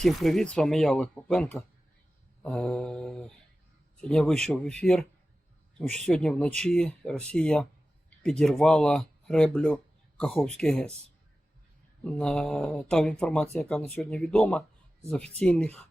Всім привіт, з вами я Олег Попенко. Е, Сьогодні я вийшов в ефір, тому що сьогодні вночі Росія підірвала греблю Каховський ГЕС. Та інформація, яка на сьогодні відома з офіційних,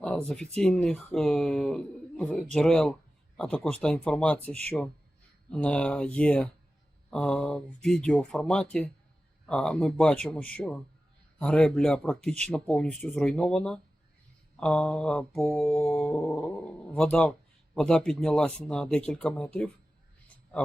з офіційних е, ну, джерел, а також та інформація, що е, є в відеоформаті. Ми бачимо, що гребля практично повністю зруйнована. А, по... вода, вода піднялась на декілька метрів. А,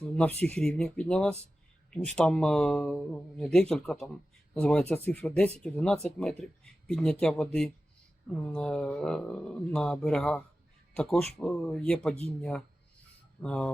на всіх рівнях піднялась. Тому що там е, не декілька, там називається цифра 10-11 метрів підняття води е, на берегах. Також е, є падіння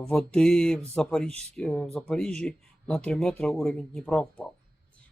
води в, в Запоріжжі на 3 метри уровень Дніпра впав.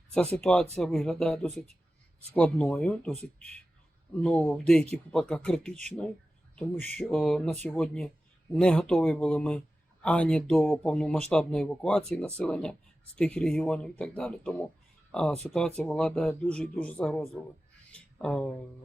Ця ситуація виглядає досить складною, досить ну, в деяких випадках критичною, тому що е, на сьогодні не готові були ми ані до повномасштабної евакуації населення з тих регіонів і так далі. Тому а, ситуація виглядає дуже і дуже загрозливо.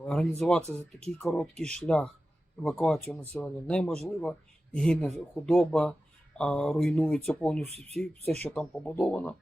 Організувати за такий короткий шлях евакуацію населення неможливо, гине худоба, а, руйнується повністю всі, все, що там побудовано.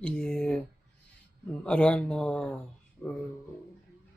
І реально е,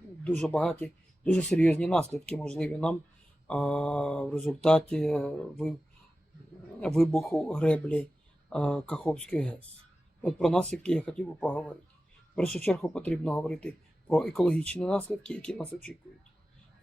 дуже багаті, дуже серйозні наслідки можливі нам в результаті вибуху греблі Каховської ГЕС. От про наслідки я хотів би поговорити. В першу чергу потрібно говорити про екологічні наслідки, які нас очікують.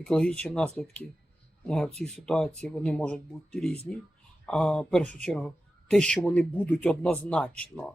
Екологічні наслідки е, в цій ситуації вони можуть бути різні. А в першу чергу, те, що вони будуть однозначно,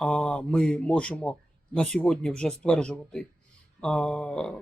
а ми можемо на сьогодні вже стверджувати,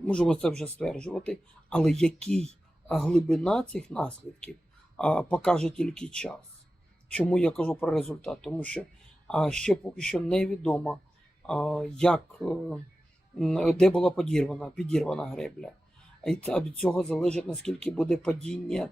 можемо це вже стверджувати, але який глибина цих наслідків покаже тільки час. Чому я кажу про результат? Тому що ще поки що невідомо, як, е, де була подірвана, підірвана гребля. А від цього залежить, наскільки буде падіння е,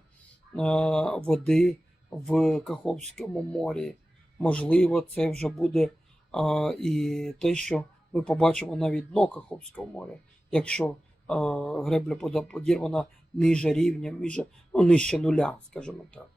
води в Каховському морі. Можливо, це вже буде а, і те, що ми побачимо навіть дно Каховського моря, якщо а, гребля подірвана ниже рівня, ниже, ну, нижче нуля, скажімо так.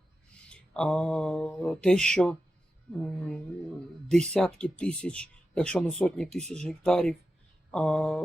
А, те, що десятки тисяч, якщо не сотні тисяч гектарів а,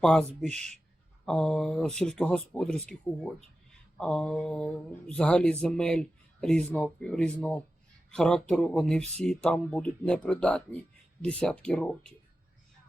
пастбищ, а, сільськогосподарських угодь, а, взагалі земель різного, різного характеру, вони всі там будуть непридатні десятки років.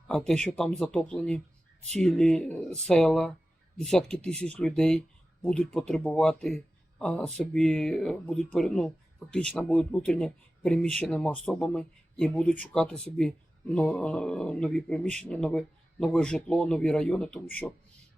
А те, що там затоплені цілі е, села, десятки тисяч людей будуть потребувати а, собі, е, будуть ну, фактично будуть внутрішньо переміщеними особами і будуть шукати собі е, нові приміщення, нове, нове житло, нові райони, тому що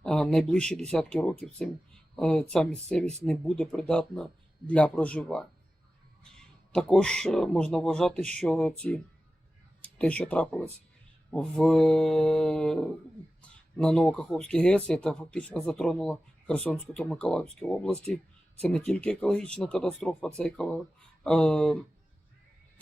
найближчі десятки років цим, ця місцевість не буде придатна для проживання. Також можна вважати, що ці, те, що трапилось в, на Новокаховській ГЕС, це фактично затронуло Херсонську та Миколаївську області. Це не тільки екологічна катастрофа, це еколо, е,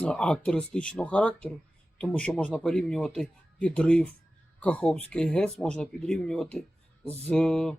акт терористичного характеру, тому що можна порівнювати підрив Каховської ГЕС, можна підрівнювати з е,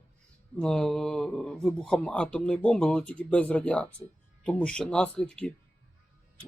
вибухом атомної бомби, але тільки без радіації, тому що наслідки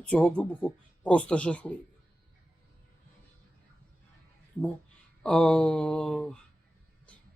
цього вибуху просто жахливі. Е,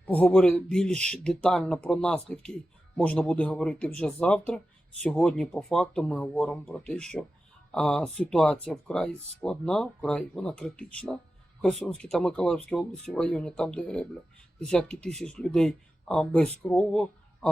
поговорити більш детально про наслідки можна буде говорити вже завтра. Сьогодні, по факту, ми говоримо про те, що а, ситуація вкрай складна, вкрай вона критична в Херсонській та Миколаївській області, в районі, там, де гребля. Десятки тисяч людей а, без крову а,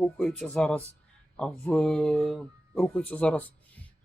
рухаються зараз в рухаються зараз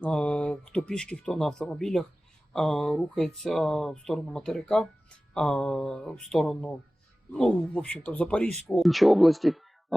а, хто пішки, хто на автомобілях, рухається в сторону материка, в сторону, ну, в общем-то, в Запорізьку інші області,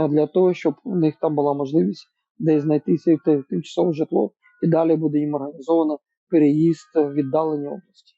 для того, щоб у них там була можливість десь знайти тимчасове житло, і далі буде їм організовано переїзд в віддалені області.